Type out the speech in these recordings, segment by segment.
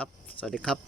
ครับ สวัสดีครับ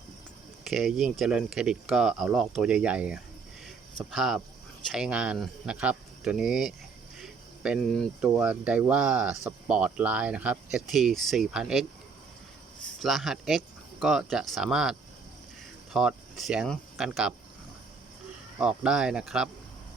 เคยิ่งเจริญเครดิตก็เอาลอกตัวใหญ่ๆ สภาพใช้งานนะครับ ตัวนี้เป็นตัวไดว่าสปอร์ตไลน์นะครับ ST 4000X รหัส X ก็จะสามารถถอดเสียงกันกลับออกได้นะครับ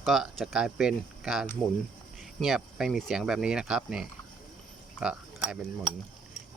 ก็จะกลายเป็นการหมุนเงียบไม่มีเสียงแบบนี้นะครับนี่ก็กลายเป็นหมุน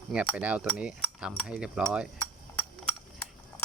เงียบไปแล้วตัวนี้ทำให้เรียบร้อย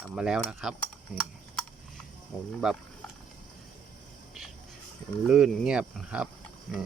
ำมาแล้วนะครับหมุนแบบลื่นเงียบนะครับนี่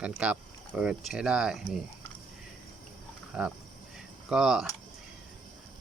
กันกลับเปิดใช้ได้นี่ครับ ก็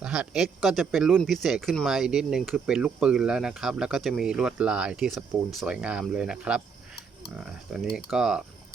รหัส X ก็จะเป็นรุ่นพิเศษขึ้นมาอีกนิดนึงคือเป็นลูกปืนแล้วนะครับ แล้วก็จะมีลวดลายที่สปูลสวยงามเลยนะครับตัวนี้ก็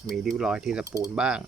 มีริ้วรอยที่สปูลบ้าง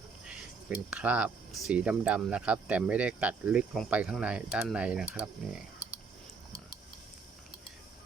เป็นคราบสีดำๆนะครับ แต่ไม่ได้กัดลึกลงไปข้างในด้านในนะครับนี่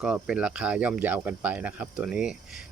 ก็เป็นราคาย่อมเยาวกันไปนะครับ ตัวนี้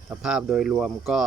สภาพโดยรวมก็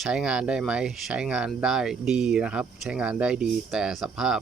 ใช้งานได้ไหมใช้งานได้ดีนะครับ ใช้งานได้ดีแต่สภาพ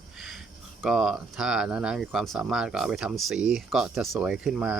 ก็ถ้านานามีความสามารถก็เอาไปทำสีก็จะสวยขึ้นมา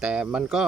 แต่มันก็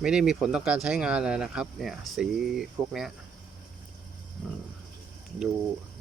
ไม่ได้มีผลต่อการใช้งานเลยนะครับเนี่ยสีพวกนี้ดู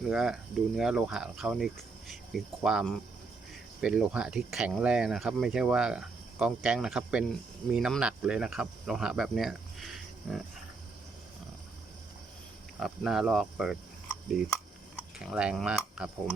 เนื้อดูเนื้อโลหะของเขานี่มีความเป็นโลหะที่แข็งแรงนะครับ ไม่ใช่ว่า กองแกงนะครับ เป็นมีน้ำหนักเลยนะครับโลหะแบบเนี้ยอ่าครับหน้าลอกเปิดดีแข็งแรงมากครับผม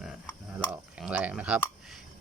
อ่าหน้าลอกแข็งแรงนะครับ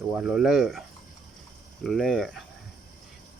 ตัวโรลเลอร์โรลเลอร์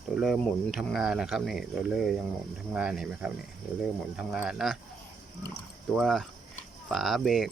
โรลเลอร์หมุนทำงานนะครับนี่โรลเลอร์ยังหมุนทำงานเห็นไหมครับนี่โรลเลอร์หมุนทำงานนะ ตัวฝาเบรก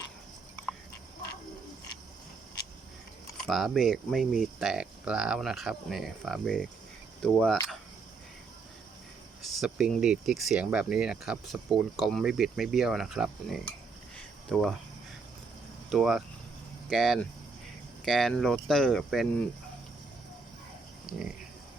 ฝาเบรกไม่มีแตกร้าวนะครับนี่ฝาเบรกตัวสปริงดีดกิ๊กเสียงแบบนี้นะครับ สปูลกลมไม่บิดไม่เบี้ยวนะครับนี่ตัวตัวแกนแกนโรเตอร์เป็น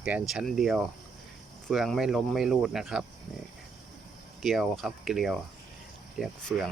แกนชั้นเดียว เฟืองไม่ล้มไม่รูดนะครับเกลียวครับเกลียวเรียกเฟือง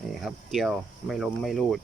นี่ครับเกลียวไม่ล้มไม่รูด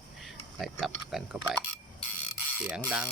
ใส่กลับกันเข้าไป เสียงดัง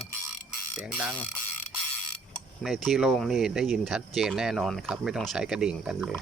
เสียงดัง ในที่โล่งนี่ได้ยินชัดเจนแน่นอนครับ ไม่ต้องใช้กระดิ่งกันเลย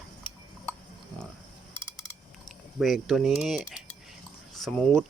เบรกตัวนี้สมูท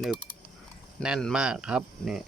หนึบแน่นมากครับนี่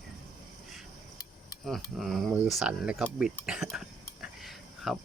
มือสั่นเลยครับบิด ครับ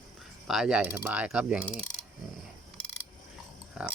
ปลาใหญ่สบายครับอย่างนี้ครับ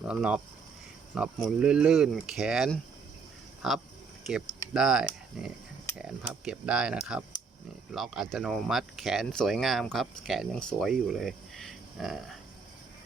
แล้วน็อปน็อปหมุนลื่นๆ แขน พับเก็บได้นี่แขนพับเก็บได้นะครับนี่ล็อกอัตโนมัติแขนสวยงามครับ แขนยังสวยอยู่เลยอ่า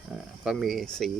อ่าก็มีสี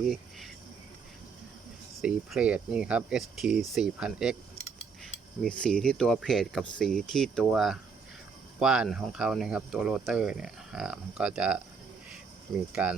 สีเพลทนี่ครับ ST 4000X มีสีที่ตัวเพจกับสีที่ตัวกว้านของเขานะครับ ตัวโรเตอร์เนี่ยอ่ามันก็จะมีการ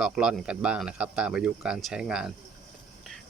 ลอกล่อนกันบ้างนะครับ ตามอายุการใช้งาน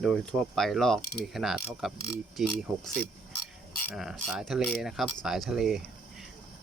โดยทั่วไปลอกมีขนาดเท่ากับ BG 60อ่าสายทะเลนะครับ สายทะเล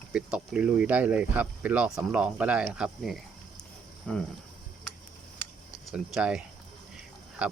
ไปตกลุยๆได้เลยครับเป็นลอกสำรองก็ได้นะครับนี่อืมสนใจครับ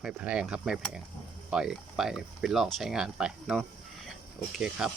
ไม่แพงครับไม่แพงปล่อยไปเป็นลอกใช้งานไปเนาะโอเคครับ